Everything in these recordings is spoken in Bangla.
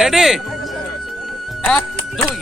রেডি এক দুই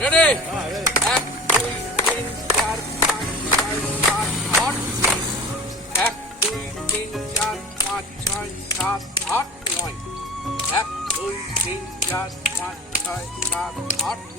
রেডি এক দুই তিন চার পাঁচ ছয় সাত আট এক দুই তিন চার পাঁচ ছয় সাত আট নয় এক দুই তিন চার পাঁচ ছয় সাত আট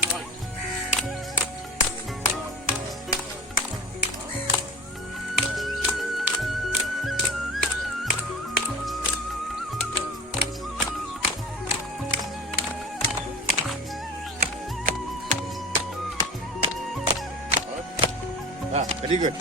very good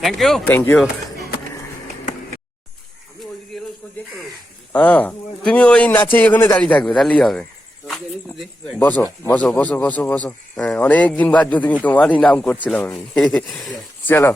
thank you thank you হ্যাঁ তুমি ওই নাচে ওখানে দাঁড়িয়ে থাকবে তাহলেই হবে। বসো বসো বসো বসো বসো। হ্যাঁ অনেক দিন বাদবে তুমি তোমারই নাম করছিলাম আমি। চলো।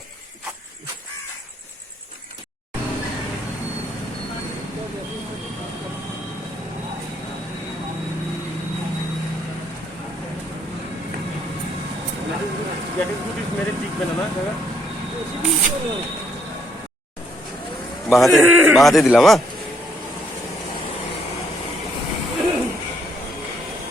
বাহাতে বাহাতে দিলাম হ্যাঁ?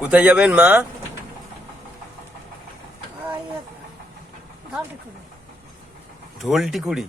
কোথায় যাবেন মা? ঢোলটি কুড়ি।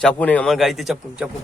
চাপুন আমার গাড়িতে চাপুন চাপুন।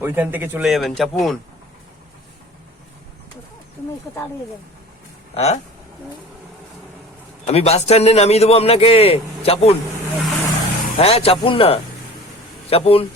ওইখান থেকে চলে যাবেন চাপুন। হ্যাঁ? আমি বাস স্ট্যান্ডে নামিয়ে দেবো আপনাকে। চাপুন। হ্যাঁ চাপুন না। চাপুন।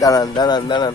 দাঁড়ান দাঁড়ান দাঁড়ান।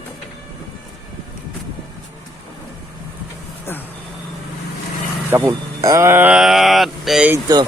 আহ, এই তো।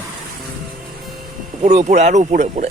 উপরে উপরে আরও উপরে উপরে।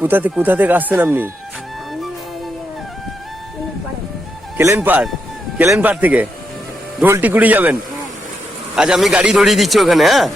কোথা থেকে কোথা থেকে আসছেন আপনি। কেলেন পাড় কেলেন পাড় থেকে। ঢোলটিকুড়ি যাবেন। আচ্ছা আমি গাড়ি ধরিয়ে দিচ্ছি ওখানে হ্যাঁ?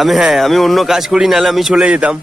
আমি হ্যাঁ আমি অন্য কাজ করি, নাহলে আমি চলে যেতাম।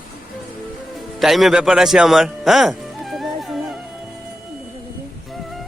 টাইমে ব্যাপার আছে আমার হ্যাঁ?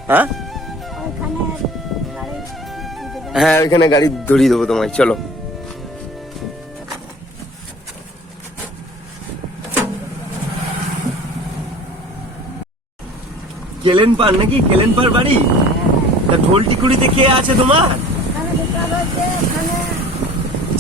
হ্যাঁ? হ্যাঁ ওইখানে গাড়ি ধরিয়ে দেবো তোমায়, চলো। কেলেন পার নাকি? কেলেন পার বাড়ি? তা ঢোলটিকুড়িতে কে আছে তোমার?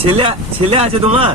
ছেলে ছেলে আছে তোমার?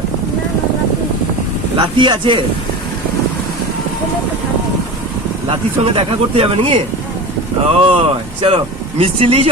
লাতি আছে। লাতির সঙ্গে দেখা করতে যাবে নাকি? ও, চলো, মিষ্টি লিয়েছ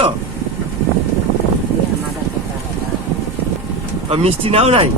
মিষ্টি নাও নাই?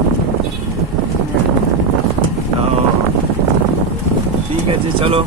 ঠিক আছে, চলো।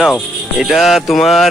নাও, এটা তোমার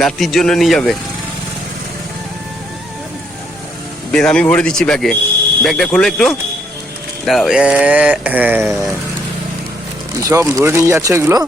নাতির জন্য নিয়ে যাবে। বেশ আমি ভরে দিচ্ছি ব্যাগে। ব্যাগটা খুললো একটু। দাঁড়াও হ্যাঁ। সব ধরে নিয়ে যাচ্ছে এগুলো।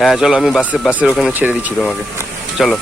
হ্যাঁ চলো, আমি বাসে, বাসের ওখানে ছেড়ে দিচ্ছি তোমাকে। চলো।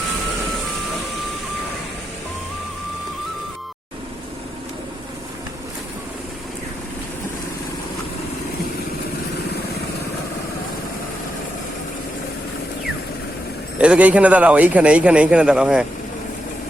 এদিকে এইখানে দাঁড়াও, এইখানে এইখানে এইখানে দাঁড়াও হ্যাঁ।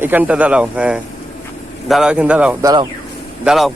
এইখানটা দাঁড়াও হ্যাঁ। দাঁড়াও, এখানে দাঁড়াও দাঁড়াও দাঁড়াও।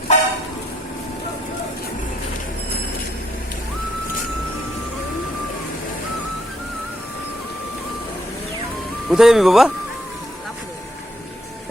কোথায় যাবি বাবা?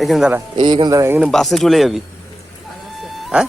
এখানে দাঁড়া, এই এখানে দাঁড়া, এখানে বাসে চলে যাবি। হ্যাঁ?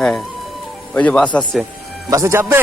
হ্যাঁ ওই যে বাস আসছে। বাসে চাপবে?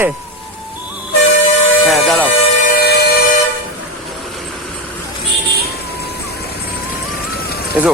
হ্যাঁ দাঁড়াও। এসো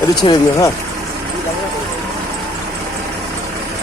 একটু ছেড়ে দিও হ্যাঁ।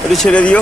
একটু ছেড়ে দিও।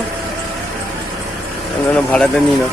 না ভাড়াটা নিই না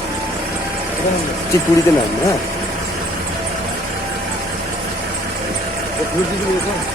ঠিক কুড়িতে নাম হ্যাঁ।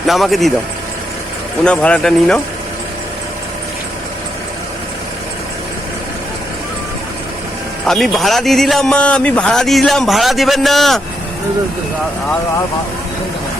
না, আমাকে দিয়ে দাও। ওনার ভাড়াটা নিয়ে নাও। আমি ভাড়া দিয়ে দিলাম মা আমি ভাড়া দিয়ে দিলাম ভাড়া দিবেন না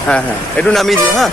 হ্যাঁ হ্যাঁ একটু নামিয়ে দিও হ্যাঁ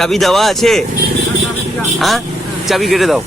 চাবি দেওয়া আছে? হ্যাঁ? চাবি কেটে দাও।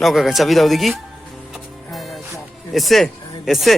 নাও কাকা চাবি দাও দেখি। এসে এসে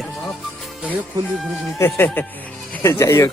যাই হোক।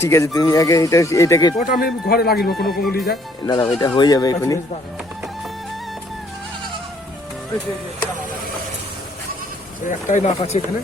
ঠিক আছে তুমি আগে এটা এটাকে ওটা আমি ঘরে লাগিয়ে কোনো কোনো না না এটা হয়ে যাবে এখনই। একটাই নাক আছে এখানে।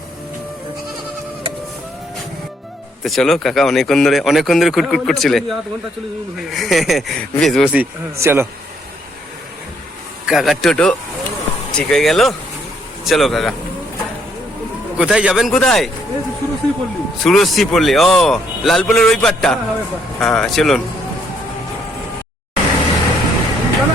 তো চলো কাকা অনেকক্ষণ ধরে অনেকক্ষণ ধরে খুটখুট করছিলে। হয়ে বেশ বসি। চলো। কাকার টোটো ঠিক হয়ে গেল? চলো কাকা। কোথায় যাবেন কোথায়? সুরশ্রী পড়লি ও লালপুলের ওই পাটটা হ্যাঁ চলুন।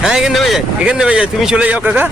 হ্যাঁ এখানে নেমে যায় এখানে নেমে যায় তুমি চলে যাও, কাকা।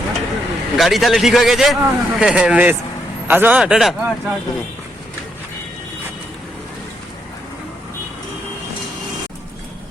গাড়ি তাহলে ঠিক হয়ে গেছে? বেশ। আসো হ্যাঁ টাটা।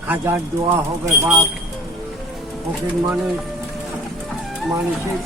হাজার দোয়া হবে বাপ। ফকির মানুষ মানুষের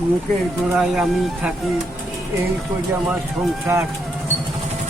মুখের গোড়ায় আমি থাকি। এই করে আমার সংসার।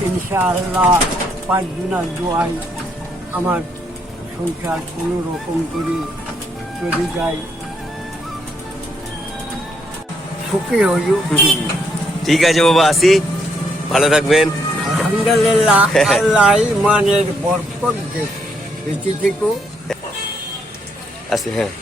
ইনশাআল্লাহ পাঁচজনার দোয়াই আমার সংসার কোনো রকম করে। চলে যাই সুখী হইও। ঠিক আছে বাবা আসি। ভালো থাকবেন। আলহামদুলিল্লাহ আল্লাহ মানের বরকত বেঁচে থেকো। আসি হ্যাঁ।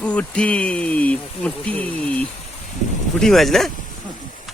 পুটি পুটি। পুটি মাছ না?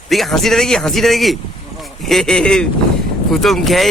দেখি, হাসিটা হাসিটা দেখি।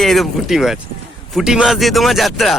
একদম পুটি মাছ। পুটি মাছ দিয়ে তোমার যাত্রা।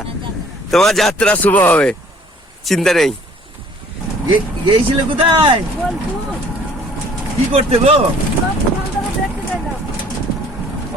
তোমার যাত্রা শুভ হবে। চিন্তা নেই। গিয়েছিলে কোথায়? কি করতে গো?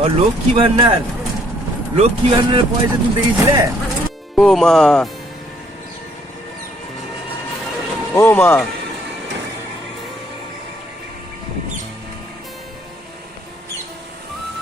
ও, লক্ষ্মী ভান্ডার। লক্ষ্মী ভান্ডারের পয়সা তুলতে গেছিলে? ও মা। ও মা।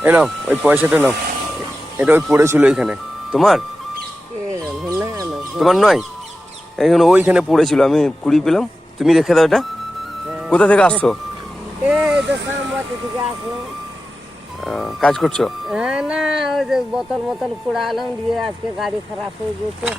এ নাও, ওই পয়সাটা নাও। এটা ওই পড়েছিল এখানে। তোমার? তোমার নয়? এখানে ওইখানে পড়েছিল, আমি কুড়ি পেলাম। তুমি রেখে দাও এটা। কোথা থেকে আসছো? কাজ করছ? না ওই যে বোতল মোতল পুড়ালাম, দিয়ে আজকে গাড়ি খারাপ হয়ে গেছে,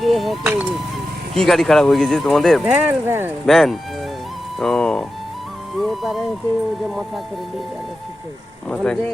দিয়ে হেঁটে গেছি। কি গাড়ি খারাপ হয়ে গেছে তোমাদের? Van van. ভ্যান? হ্যাঁ। ও। দিয়ে পারে ওই যে মাথা করে দিয়ে গেল যে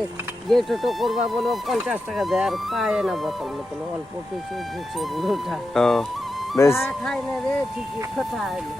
যে টোটো করবা বলব পঞ্চাশ টাকা দেয় আর পায় না বোতল মতন অল্প কিছু দিচ্ছে বুড়োটা। বেশ। চা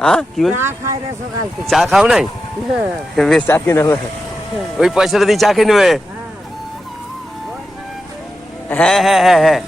হ্যাঁ কি বল খাও নাই? হ্যাঁ। বেশ চা খেয়ে নেবে ওই পয়সাটা দিয়ে চা খেয়ে নেবে? হ্যাঁ হ্যাঁ হ্যাঁ হ্যাঁ।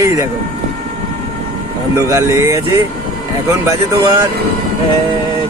এই দেখো, অন্ধকার লেগে গেছে। এখন বাজে তোমার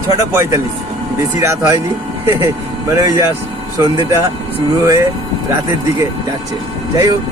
ছটা পঁয়তাল্লিশ। বেশি রাত হয়নি। মানে ওই যা সন্ধ্যেটা শুরু হয়ে রাতের দিকে যাচ্ছে। যাই হোক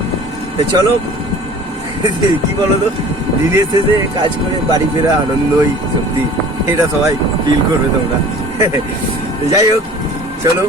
চলো। কি বলো তো? দিনের শেষে কাজ করে বাড়ি ফেরা আনন্দই সত্যি। এটা সবাই ফিল করবে তোমরা। যাই হোক, চলো।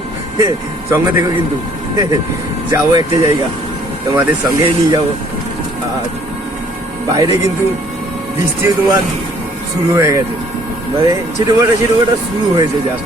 সঙ্গে থেকো কিন্তু। যাব একটা জায়গা। তোমাদের সঙ্গেই নিয়ে যাব। আর বাইরে কিন্তু বৃষ্টি তোমার শুরু হয়ে গেছে। মানে ছিটোফাটা ছিটোফাটা শুরু হয়েছে জাস্ট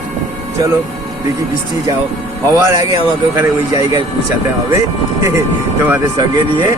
চলো, দেখি বৃষ্টি যাও। হওয়ার আগে আমাকে ওখানে ওই জায়গায় পৌঁছাতে হবে। তোমাদের সঙ্গে নিয়ে।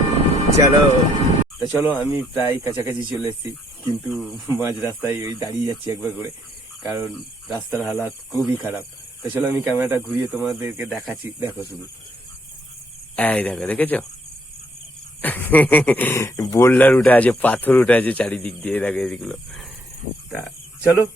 চলো। তো চলো, আমি প্রায় কাছাকাছি চলে এসেছি। কিন্তু মাঝ রাস্তায় ওই দাঁড়িয়ে যাচ্ছি একবার করে। কারণ রাস্তার হালাত খুবই খারাপ। তো চলো, আমি ক্যামেরাটা ঘুরিয়ে তোমাদেরকে দেখাচ্ছি। দেখো শুধু। এই দেখো, দেখেছ? বোল্ডার উঠে আছে, পাথর উঠে আছে চারিদিক দিয়ে, দেখে এদিকগুলো। তা, চলো।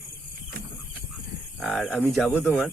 আর আমি যাব তোমার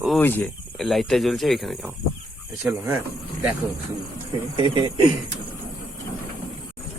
ওই যে, লাইটটা জ্বলছে এখানে যাও। চলো হ্যাঁ দেখো।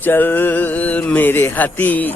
চল মেরে হাতি,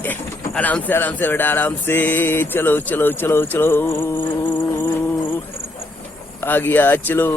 আরামসে আরামসে, বেটা, আরামসে। চলো চলো চলো চলো। আগিয়া, চলো।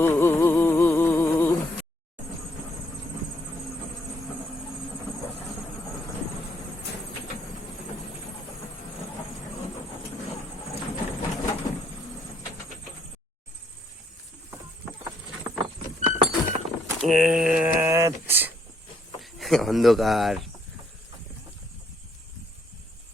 অন্ধকার।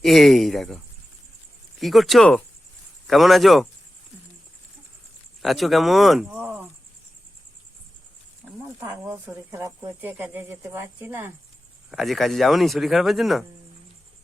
এই দেখো। কি করছ? কেমন আছো? আছো কেমন? থাকব শরীর খারাপ করছে কাজে যেতে পারছি না। আজকে কাজে যাওনি শরীর খারাপের জন্য?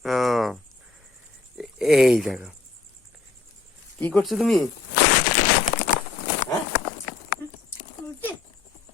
ও, এই দেখো। কি করছ তুমি?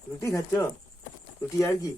রুটি খাচ্ছ? রুটি আর কি?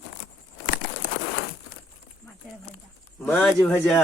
মাছ ভাজা?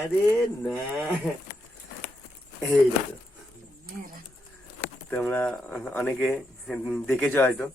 আরে না। এই দেখো। তোমরা অনেকে দেখেছ হয়তো।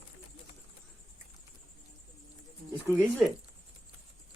স্কুল গিয়েছিলে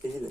গেছিলে?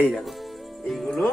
এই দেখো এইগুলো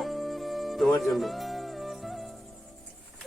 তোমার জন্য।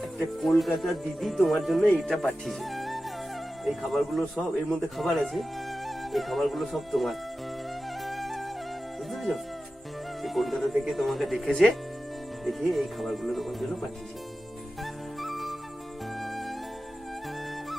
একটা কলকাতার দিদি তোমার জন্য এটা পাঠিয়েছে। এই খাবারগুলো সব, এর মধ্যে খাবার আছে। এই খাবারগুলো সব তোমার। বুঝতে পেরেছ এই কলকাতা থেকে তোমাকে দেখেছে দেখে এই খাবারগুলো তোমার জন্য পাঠিয়েছে।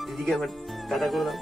দিদিকে একবার টাটা করে দাও।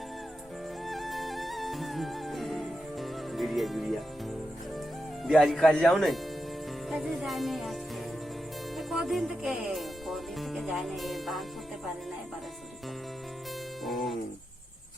জুড়িয়া জুড়িয়া দিয়ে আজকে কাজে যাও না কাজে আজকে। এ কদিন থেকে কদিন থেকে করতে না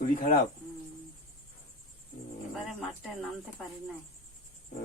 শরীর খারাপ? এবারে মাঠে নামতে পারি নাই।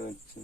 আচ্ছা।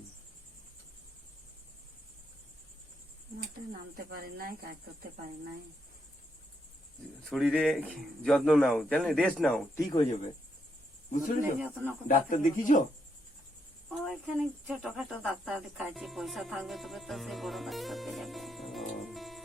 মাঠে নামতে পারি নাই কাজ করতে পারি নাই। শরীরে যত্ন নাও জানলে রেস্ট নাও ঠিক হয়ে যাবে। বুঝতে পেরেছ? ডাক্তার ওইখানে ছোটখাটো ডাক্তার দেখাচ্ছি পয়সা থাকবে তবে তো সেই বড় ডাক্তারকে যাবে।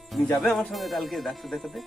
তুমি যাবে আমার সঙ্গে কালকে ডাক্তার দেখাতে?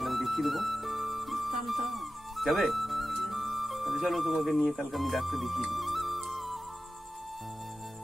আমি দেখিয়ে দেবো। তো। যাবে? তাহলে চলো তোমাকে নিয়ে কালকে আমি ডাক্তার দেখিয়ে দিই।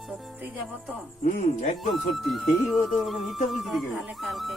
সত্যি যাব তো? হুম একদম সত্যি। এই ও তো মিথ্যা বলছি তাহলে কালকে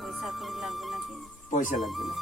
পয়সা করি লাগবে নাকি? পয়সা লাগবে না।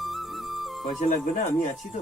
পয়সা লাগবে না আমি আছি তো।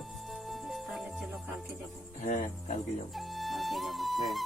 তাহলে চলো কালকে যাব। হ্যাঁ কালকে যাব। কালকে যাব। হ্যাঁ।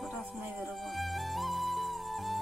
কটার সময় বেরোবো?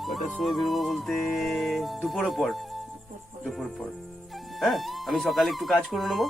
কটার সময় বেরোবো বলতে দুপুরের দুপুর পর। দুপুর পর। হ্যাঁ আমি সকালে একটু কাজ করে নেব।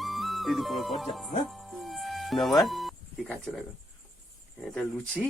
এই দুপুরের পর যাব হ্যাঁ। আমার ঠিক আছে দেখো এটা লুচি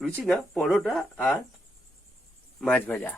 লুচি না, পরোটা আর মাছ ভাজা।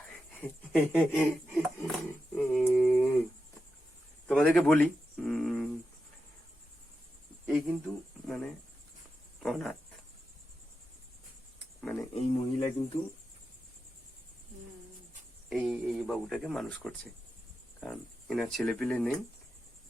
তোমাদেরকে বলি এই কিন্তু মানে অনাথ। মানে এই মহিলা কিন্তু এই এই বাবুটাকে মানুষ করছে। কারণ এনার ছেলে পেলে নেই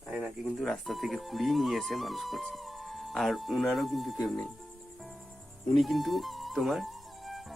আর এনাকে কিন্তু রাস্তা থেকে কুড়িয়ে নিয়ে এসে মানুষ করছে। আর উনারও কিন্তু কেউ নেই। উনি কিন্তু তোমার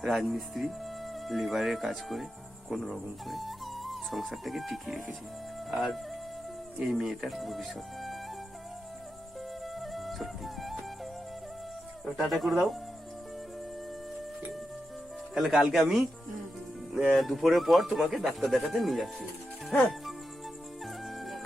রাজমিস্ত্রি লেবারের কাজ করে কোনো রকম করে সংসারটাকে টিকিয়ে রেখেছে। আর এই মেয়েটার ভবিষ্যৎ। সত্যি। টাটা করে দাও। তাহলে কালকে আমি দুপুরের পর তোমাকে ডাক্তার দেখাতে নিয়ে যাচ্ছি। হ্যাঁ?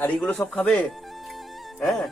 আর এগুলো সব খাবে? হ্যাঁ?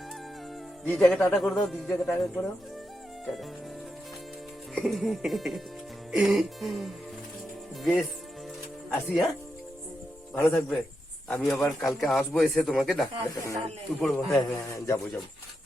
দিদিটাকে টাটা করে দাও দিদিটাকে টাটা করে দাও। টাটা। বেশ আসি হ্যাঁ? ভালো থাকবে। আমি আবার কালকে আসব এসে তোমাকে ডাক্তার নিয়ে দুপুর হ্যাঁ হ্যাঁ হ্যাঁ যাব যাব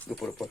দুপুর পর।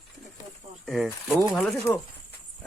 হ্যাঁ বাবু ভালো থেকো।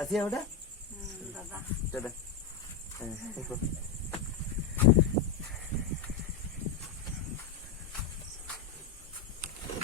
আসি ওটা দাদা টাটা। হ্যাঁ।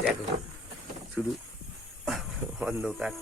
দেখো, শুধু অন্ধকার।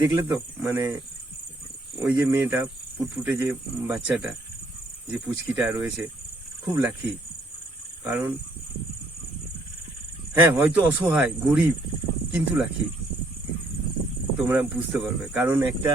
দেখলে তো মানে ওই যে মেয়েটা ফুটফুটে যে বাচ্চাটা, যে পুচকিটা রয়েছে, খুব লাকি কারণ হ্যাঁ হয়তো অসহায়, গরিব, কিন্তু লাকি তোমরা বুঝতে পারবে। কারণ একটা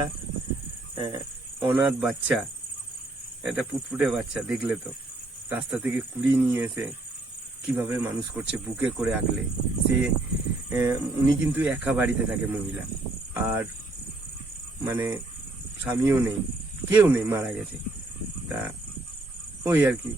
অনাথ বাচ্চা একটা ফুটফুটে বাচ্চা, দেখলে তো। রাস্তা থেকে কুড়িয়ে নিয়ে এসে কীভাবে মানুষ করছে, বুকে করে আগলে। সে উনি কিন্তু একা বাড়িতে থাকে মহিলা। আর মানে স্বামীও নেই, কেউ নেই, মারা গেছে। তা, ওই আর কি।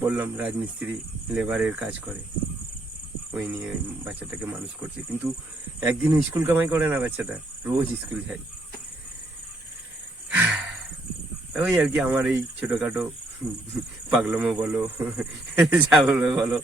বললাম, রাজমিস্ত্রি লেবারের কাজ করে। ওই নিয়ে বাচ্চাটাকে মানুষ করছে। কিন্তু একদিন স্কুল কামাই করে না বাচ্চাটা, রোজ স্কুল যায়। ওই আর কি আমার এই ছোটখাটো পাগলমো বলো বলবে বলো,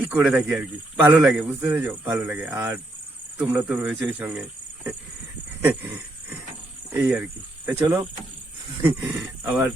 এই করে থাকি আর কি। ভালো লাগে, বুঝতে পেরেছ? ভালো লাগে। আর তোমরা তো রয়েছো ওই সঙ্গে। এই আর কি। তা চলো, আবার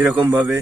এরকম ভাবে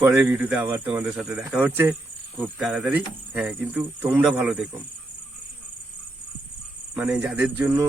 পরের ভিডিওতে আবার তোমাদের সাথে দেখা হচ্ছে। খুব তাড়াতাড়ি। হ্যাঁ কিন্তু তোমরা ভালো দেখো মানে যাদের জন্য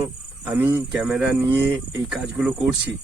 আমি ক্যামেরা নিয়ে এই কাজগুলো করছি,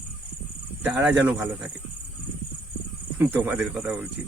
তারা যেন ভালো থাকে। তোমাদের কথা বলছি।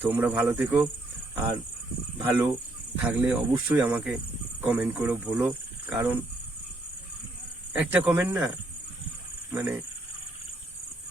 তোমরা ভালো থেকো, আর ভালো থাকলে অবশ্যই আমাকে কমেন্ট করো বলো, কারণ একটা কমেন্ট না মানে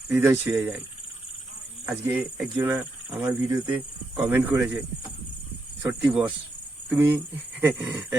হৃদয় ছুঁয়ে যায়। আজকে একজনা আমার ভিডিওতে কমেন্ট করেছে, সত্যি বস। তুমি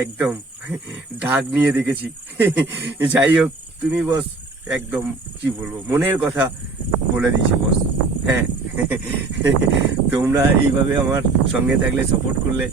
একদম ঢাক নিয়ে দেখেছি। যাই হোক, তুমি বস, একদম কি বলব, মনের কথা বলে দিয়েছ বস। হ্যাঁ তোমরা এইভাবে আমার সঙ্গে থাকলে সাপোর্ট করলে,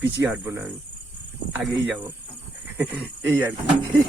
পিছিয়ে হাঁটবো না আমি। আগেই যাব। এই আর কি।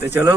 তো চলো,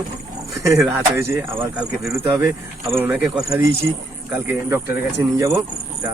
রাত হয়েছে, আবার কালকে বেরোতে হবে। আবার ওনাকে কথা দিয়েছি, কালকে ডক্টরের কাছে নিয়ে যাব। তা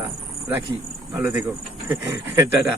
রাখি, ভালো থেকো। টাটা।